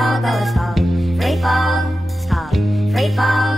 all goes fall. Free fall, it's called free fall.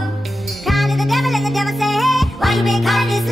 Kind of the devil and the devil say, hey, why you been calling